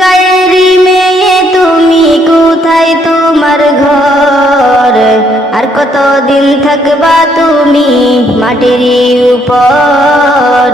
গায়েরি মেয়ে, তুমি কোথায় তোমার ঘর? আর কতদিন থাকবা তুমি মাটির উপর?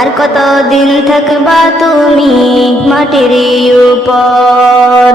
আর কতদিন থাকবা তুমি মাটির উপর?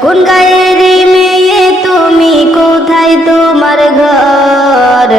কোন গায়েরি মেয়ে, তুমি কোথায় তোমার ঘর?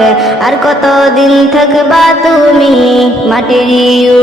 আর কতদিন থাকবা তুমি মাটির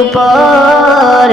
উপর?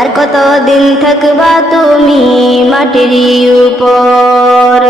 আর কতদিন থাকবা তুমি মাটির উপর?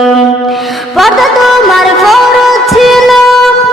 পর্দা তোমার ফরজ ছিল,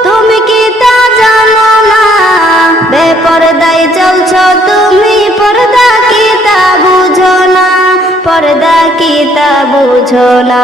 তুমি কি তা জানো না? বেপরদায় চলছ তুমি, পর্দা কি তা বুঝো না? পর্দা কি তা বুঝো না?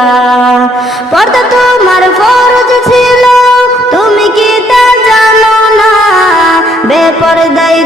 পর্দা তোমার ফরজ ছিল, তুমি কি তা জানো না? বেপরদায়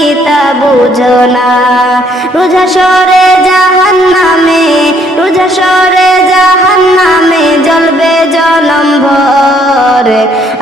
কি তা বুঝো না। রোজা সরে জাহান নামে রোজা সরে জাহান নামে জ্বলবে জনম ভর।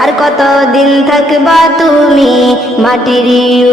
আর কতদিন থাকবা তুমি মাটির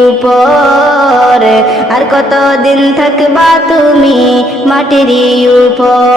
উপর? আর কত কতদিন থাকবা তুমি মাটির উপর?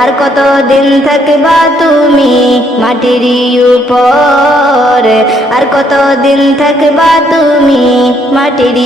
আর কতদিন থাকবা তুমি মাটির উপর? আর কতদিন থাকবা তুমি মাটির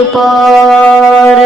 উপর?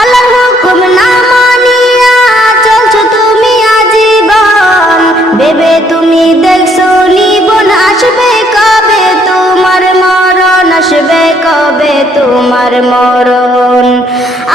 আল্লাহর হুকুম না মানিয়া চলছো তুমি আজীবন। ভেবে তুমি দেখছ নিবন আসবে কবে? তোমার মরণ আসবে কবে? তোমার মরণ।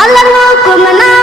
আল্লাহর হুকুম না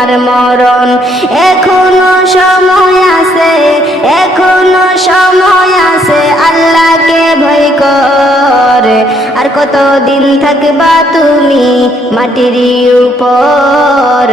তোমার মরণ। এখনও সময় আছে, এখনও সময় আছে, আল্লাহকে ভয় কর। আর কতদিন থাকবা তুমি মাটির উপর?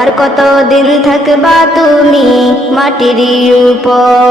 আর কত দিন থাকবা তুমি মাটির উপর?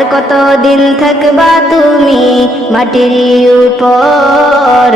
আর কত দিন থাকবা তুমি মাটির উপর?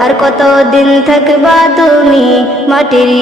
আর কত দিন থাকবা তুমি মাটির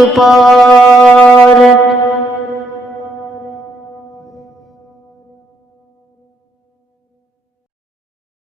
উপর?